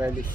Relish.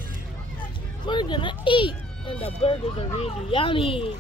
We're gonna eat. And the burgers are really yummy.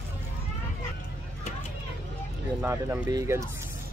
Yun natin ang bagels.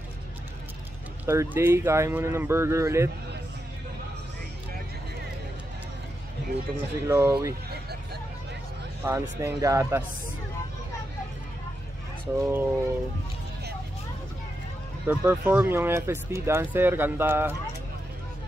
Third day, kain muna ng burger ulit. Gutom na si Chloe. Panis na yung gatas. So, perform yung FST, dancer, kanta,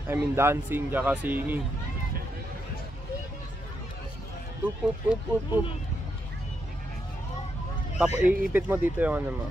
I mean dancing, tsaka singing. Up, up, up, up, up. Tapos iipit mo dito yung ano mo.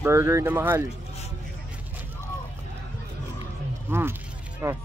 Burger na mahal. Mm. Oh.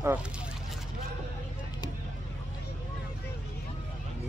Oh.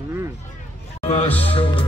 嗯。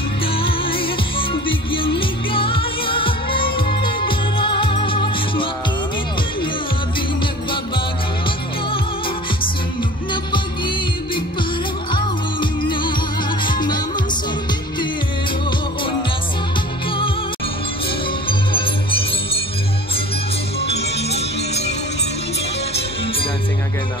对呢。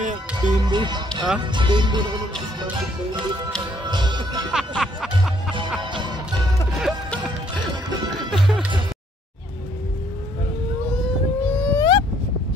Ah. Ah? Daily.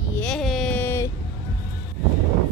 Yay!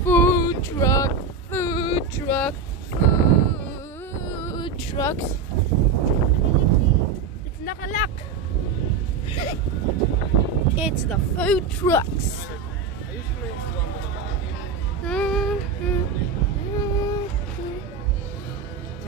Food truck, food truck, food trucks. It's nakalak. it's the food trucks.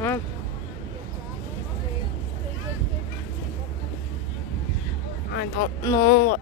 I don't know what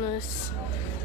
this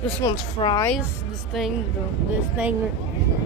this one's fries. This thing, this thing,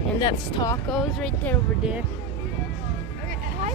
and that's tacos right there over there.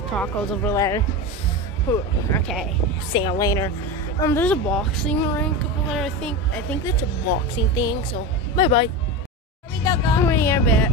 Tacos over there. Okay, see you later. Um, there's a boxing rink over there. I think I think that's a boxing thing. So bye bye. We are back.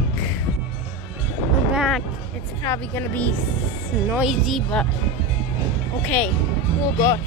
Back. It's probably gonna be noisy, but okay. Oh gosh.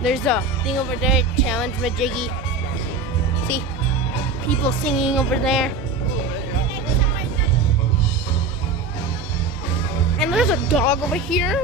There's a thing over there, challenge Majiggy. See? People singing over there. And there's a dog over here.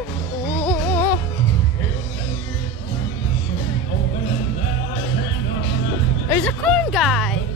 There's a corn guy.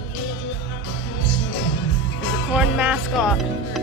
There's a corn mascot.